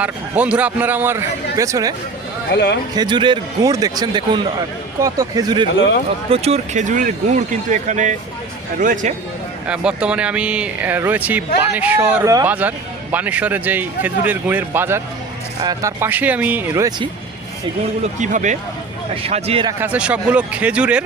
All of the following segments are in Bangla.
আর বন্ধুরা আপনারা আমার পেছনে হ্যালো। খেজুরের গুড় দেখছেন। দেখুন কত খেজুরের গুড়। প্রচুর খেজুরের গুড় কিন্তু এখানে রয়েছে। বর্তমানে আমি রয়েছি বানেশ্বর বাজার বানেশ্বরের যেই খেজুরের গুড়ের বাজার। তার পাশেই আমি রয়েছি। এই গুড়গুলো কীভাবে সাজিয়ে রাখা আছে সবগুলো খেজুরের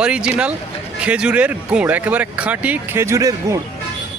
অরিজিনাল খেজুরের গুড় একেবারে খাঁটি খেজুরের গুড়।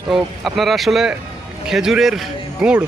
তো আপনারা আসলে খেজুরের গুড়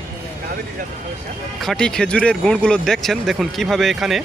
খাঁটি খেজুরের গুঁড়গুলো দেখছেন, দেখুন কীভাবে এখানে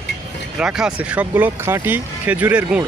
রাখা আছে। সবগুলো খাঁটি খেজুরের গুঁড়।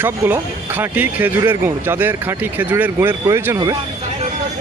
সবগুলো খাঁটি খেজুরের গুঁড়। যাদের খাঁটি খেজুরের গুঁড়ের প্রয়োজন হবে,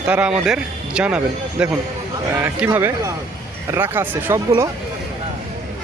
তারা আমাদের জানাবেন। দেখুন কীভাবে রাখা আছে। সবগুলো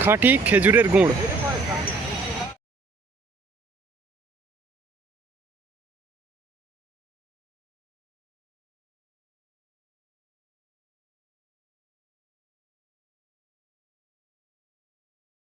খাঁটি খেজুরের গুড়।